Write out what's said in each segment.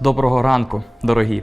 Доброго ранку, дорогі.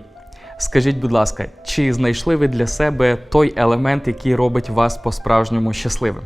Скажіть, будь ласка, чи знайшли ви для себе той елемент, який робить вас по-справжньому щасливим?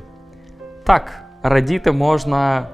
Так, радіти можна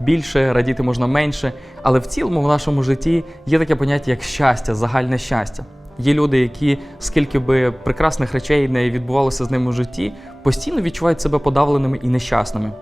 більше, радіти можна менше, але в цілому в нашому житті є таке поняття, як щастя, загальне щастя. Є люди, які, скільки би прекрасних речей не відбувалося з ними в житті, постійно відчувають себе подавленими і нещасними.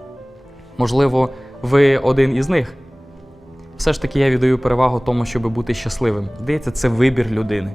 Можливо, ви один із них. Все ж таки я віддаю перевагу тому, щоб бути щасливим. Здається, це вибір людини.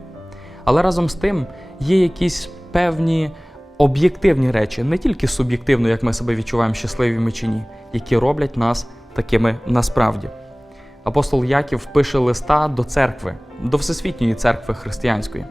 Але разом з тим є якісь певні об'єктивні речі, не тільки суб'єктивно, як ми себе відчуваємо щасливими чи ні, які роблять нас такими насправді. Апостол Яків пише листа до церкви, до Всесвітньої церкви християнської.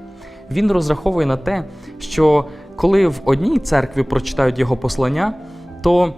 Він розраховує на те, що коли в одній церкві прочитають його послання, то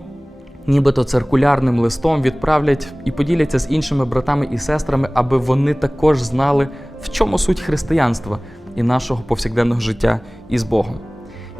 нібито циркулярним листом відправлять і поділяться з іншими братами і сестрами, аби вони також знали, в чому суть християнства і нашого повсякденного життя із Богом.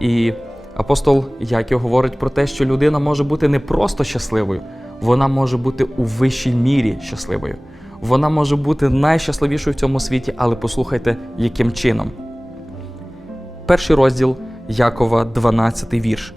І апостол Яків говорить про те, що людина може бути не просто щасливою, вона може бути у вищій мірі щасливою. Вона може бути найщасливішою в цьому світі, але послухайте, яким чином. Перший розділ Якова, 12 вірш.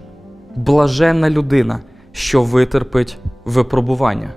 Блаженна людина, що витерпить випробування.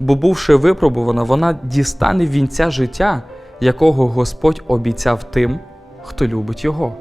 Бо, бувши випробувана, вона дістане вінця життя, якого Господь обіцяв тим, хто любить його.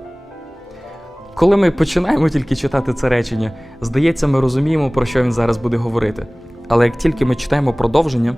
Коли ми починаємо тільки читати це речення, здається, ми розуміємо, про що він зараз буде говорити. Але як тільки ми читаємо продовження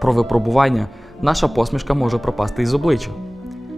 про випробування, наша посмішка може пропасти із обличчя.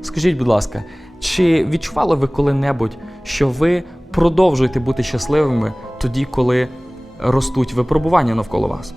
Скажіть, будь ласка, чи відчували ви коли-небудь, що ви продовжуєте бути щасливими тоді, коли ростуть випробування навколо вас?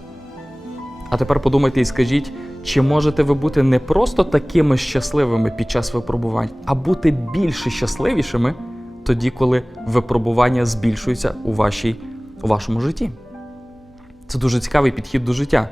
А тепер подумайте і скажіть, чи можете ви бути не просто такими щасливими під час випробувань, а бути більше щасливішими тоді, коли випробування збільшуються у, вашій, у вашому житті? Це дуже цікавий підхід до життя.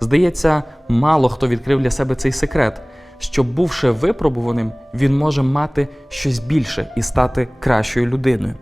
Здається, мало хто відкрив для себе цей секрет, що, бувши випробуваним, він може мати щось більше і стати кращою людиною.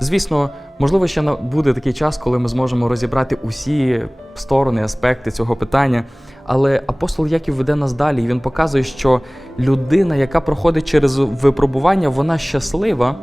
Звісно, можливо, ще буде такий час, коли ми зможемо розібрати усі сторони, аспекти цього питання. Але апостол Яків веде нас далі, і він показує, що людина, яка проходить через випробування, вона щаслива,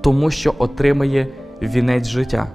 тому що отримає вінець життя.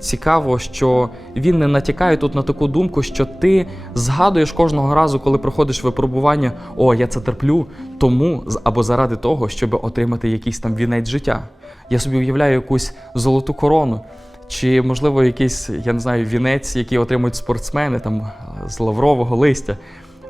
Цікаво, що він не натякає тут на таку думку, що ти згадуєш кожного разу, коли проходиш випробування, о, я це терплю, тому або заради того, щоб отримати якийсь там вінець життя. Я собі уявляю якусь золоту корону, чи, можливо, якийсь, я не знаю, вінець, який отримують спортсмени там з лаврового листя.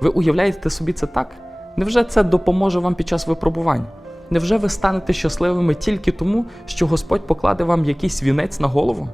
Ви уявляєте собі це так? Невже це допоможе вам під час випробувань? Невже ви станете щасливими тільки тому, що Господь покладе вам якийсь вінець на голову?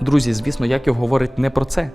Друзі, звісно, Яків говорить не про це.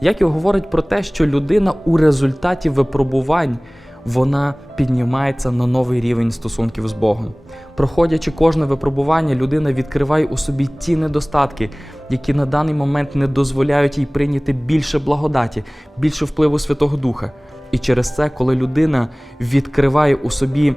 Яків говорить про те, що людина у результаті випробувань вона піднімається на новий рівень стосунків з Богом. Проходячи кожне випробування, людина відкриває у собі ті недостатки, які на даний момент не дозволяють їй прийняти більше благодаті, більше впливу Святого Духа. І через це, коли людина відкриває у собі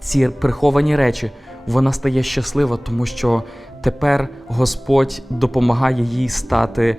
ці приховані речі, вона стає щаслива, тому що тепер Господь допомагає їй стати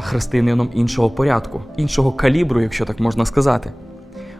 християнином іншого порядку, іншого калібру, якщо так можна сказати.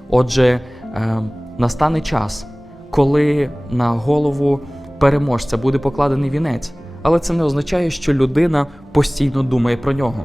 Отже, е, настане час, коли на голову переможця буде покладений вінець, але це не означає, що людина постійно думає про нього.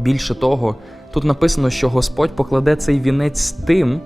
Більше того, тут написано, що Господь покладе цей вінець тим,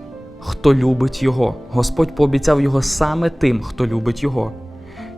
хто любить його. Господь пообіцяв його саме тим, хто любить його.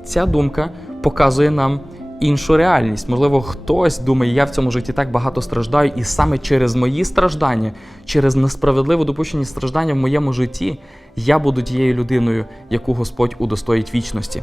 Ця думка показує нам іншу реальність. Можливо, хтось думає, я в цьому житті так багато страждаю, і саме через мої страждання, через несправедливо допущені страждання в моєму житті, я буду тією людиною, яку Господь удостоїть вічності.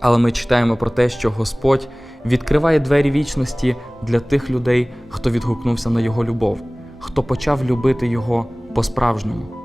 Але ми читаємо про те, що Господь відкриває двері вічності для тих людей, хто відгукнувся на Його любов, хто почав любити Його по-справжньому.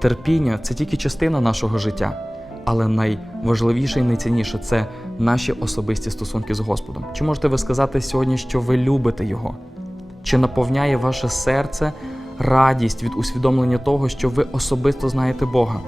Терпіння це тільки частина нашого життя, але найважливіше і найцінніше це наші особисті стосунки з Господом. Чи можете ви сказати сьогодні, що ви любите Його? Чи наповняє ваше серце радість від усвідомлення того, що ви особисто знаєте Бога?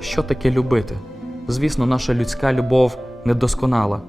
Що таке любити? Звісно, наша людська любов недосконала,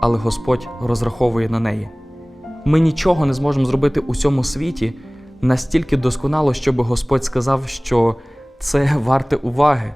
але Господь розраховує на неї. Ми нічого не зможемо зробити у цьому світі, настільки досконало, щоб Господь сказав, що це варте уваги.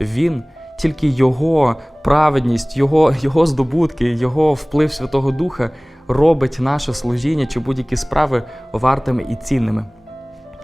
Він, тільки Його праведність, Його, Його здобутки, Його вплив Святого Духа робить наше служіння чи будь-які справи вартими і цінними.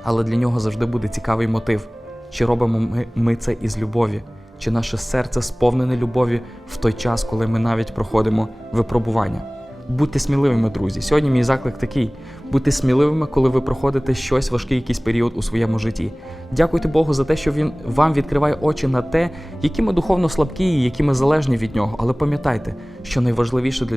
Але для нього завжди буде цікавий мотив, чи робимо ми, ми це із любові, чи наше серце сповнене любові в той час, коли ми навіть проходимо випробування. Будьте сміливими, друзі. Сьогодні мій заклик такий: будьте сміливими, коли ви проходите щось важкий якийсь період у своєму житті. Дякуйте Богу за те, що Він вам відкриває очі на те, які ми духовно слабкі і які ми залежні від нього. Але пам'ятайте, що найважливіше для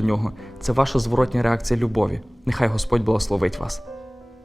нього це ваша зворотня реакція любові. Нехай Господь благословить вас.